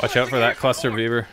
Watch out for that cluster beaver.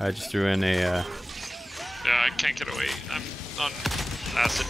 I just threw in a. Uh... Yeah, I can't get away. I'm on acid.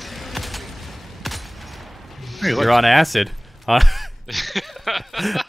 Hey. You're on acid. Huh?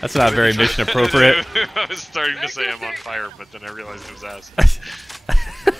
That's not very mission appropriate. I was starting to say I'm on fire, but then I realized it was acid.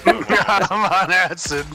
I'm on acid.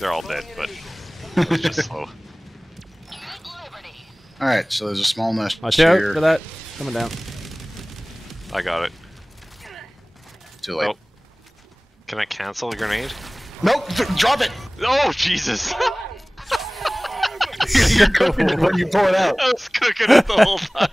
They're all dead, but it was just slow. Alright, so there's a small nest Watch out here. for that. Coming down. I got it. Too late. Nope. Can I cancel a grenade? Nope, drop it! Oh, Jesus! You're cooking it when you pour it out. I was cooking it the whole time.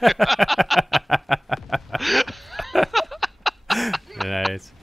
Nice.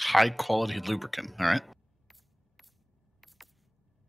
High quality lubricant, alright?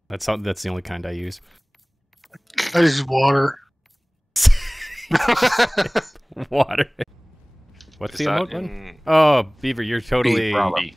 That's how, that's the only kind I use. I use water. Water. What's Is the that emote one? in Oh, Beaver, you're totally. B?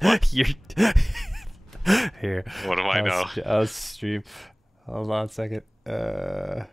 you're. Here. What do I I'll know? st- I'll stream. Hold on a second. Uh.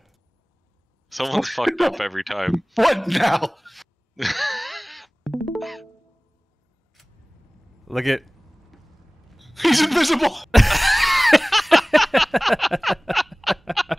Someone's fucked up every time. What now? Look at. He's invisible!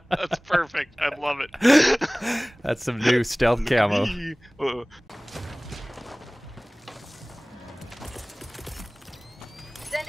That's perfect. I love it. That's some new stealth camo. Sending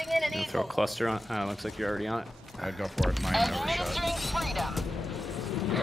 in an Gonna throw a cluster on. Oh, looks like you're already on it. I'd go for it. Mine never freedom. shot.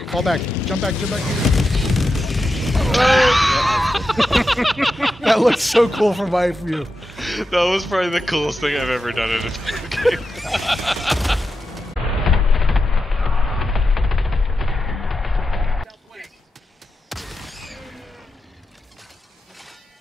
Fall back. Jump back, jump back. that looks so cool from my view. that was probably the coolest thing I've ever done in a video game.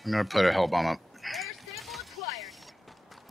I'm gonna put a hell bomb up. Air sample acquired.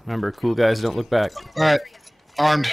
Remember, cool guys don't look back. Alright. Armed.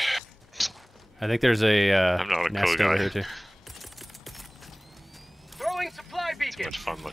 I think there's a. Uh, I'm not a nest cool over guy. here too.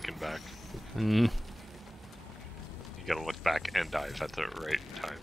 Looking back. Mm. You gotta look back and dive at the right time.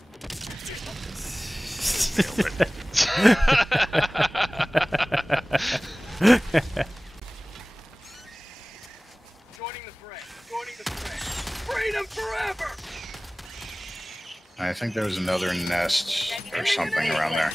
Joining the fray. Joining the fray. Freedom forever. I think there was another nest or something around there.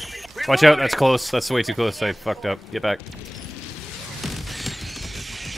Watch out, that's close. That's way too close. I fucked up. Get back.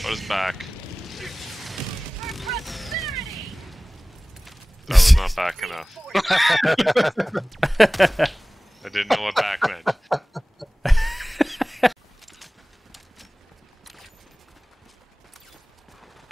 What is back? For prosperity. That was not back enough. I didn't know what back meant.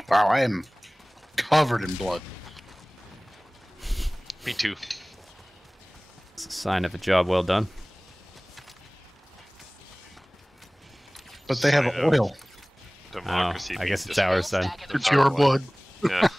Wow, I am covered in blood. Me too. It's a sign of a job well done. But they have Sign of- oil. Oh, Democracy. I guess it's ours then. It's your blood. Yeah.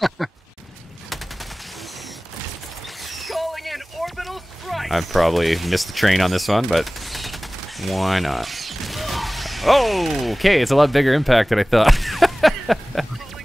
Calling in orbital strike. I probably missed the train on this one, but why not? Oh, okay. It's a lot bigger impact than I thought.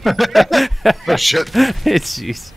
Oh shit. It's Jeez.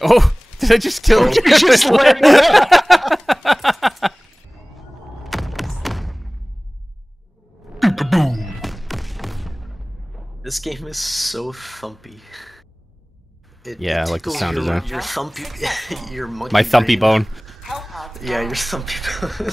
Oh, did I just kill oh. him? You just let me This game is so thumpy. It, Yeah, it I like the sound your, design. Your thumpy, your monkey. My thumpy brain. bone. Yeah, your thumpy bone.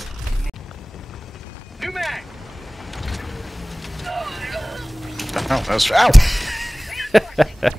New mag. Oh, that was ow. I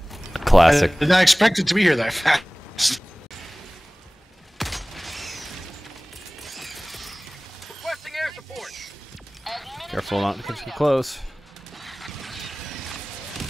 Classic. did not expect it to be here that fast. Requesting air support. Careful not to get too close.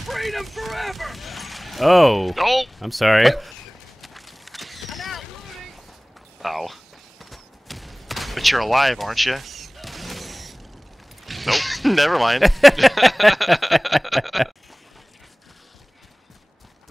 Freedom forever. Oh, Oh! I'm sorry. I'm out. Ow. But you're alive, aren't you? Nope. Never mind.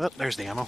oh, there's the ammo.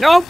No.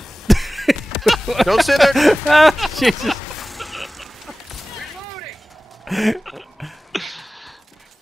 Don't sit there. Ah, Jesus.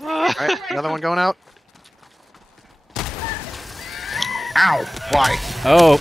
Alright, another one going out. Ow! Why? Oh,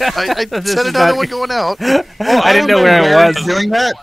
I, I This said is another not- one going out. Oh, I didn't know where I was. Doing that?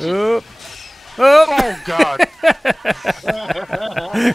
Oop. Oop. Oh god.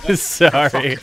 Sorry.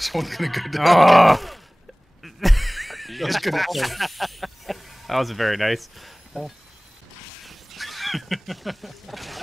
Someone's gonna go down. Oh, That's gonna that was very nice. Dude,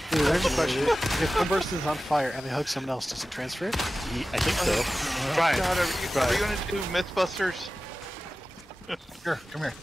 there's a question. If one person is on fire and they hug someone else, does it transfer? I think so. Right. God, are we, are we gonna do Mythbusters? Here, come here.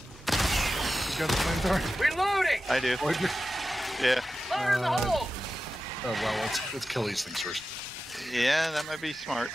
You got the flamethrower? Reloading! I do. Oh, Where'd Yeah. Fire in the hole! Uh, oh well, let's let's kill these things first. Yeah, that might be smart.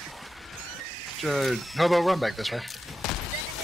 Uh, how about run back this way?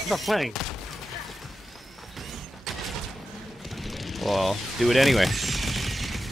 I'm not playing. Well, do it anyway.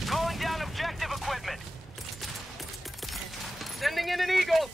Calling down objective equipment. Sending in an eagle.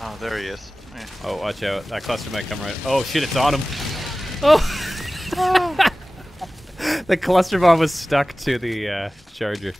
Oh, there he is. Yeah. Oh, watch out. That cluster might come right. Oh, shit, it's on him. Oh. the cluster bomb was stuck to the uh, charger.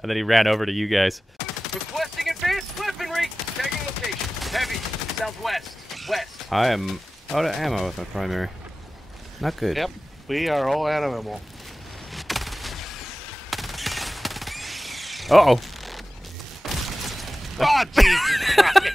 And then he ran over to you guys. Requesting advanced weaponry. Tagging location. Heavy. Southwest. West. I am out of ammo with my primary. Not good. Yep. We are all out of ammo. Uh oh. Oh, Jesus!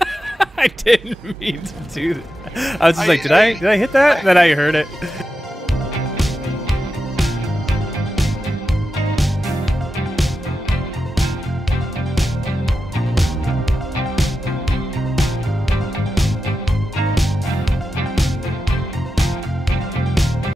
I didn't mean to do that. I was just like, did I did I hit that? Then I heard it.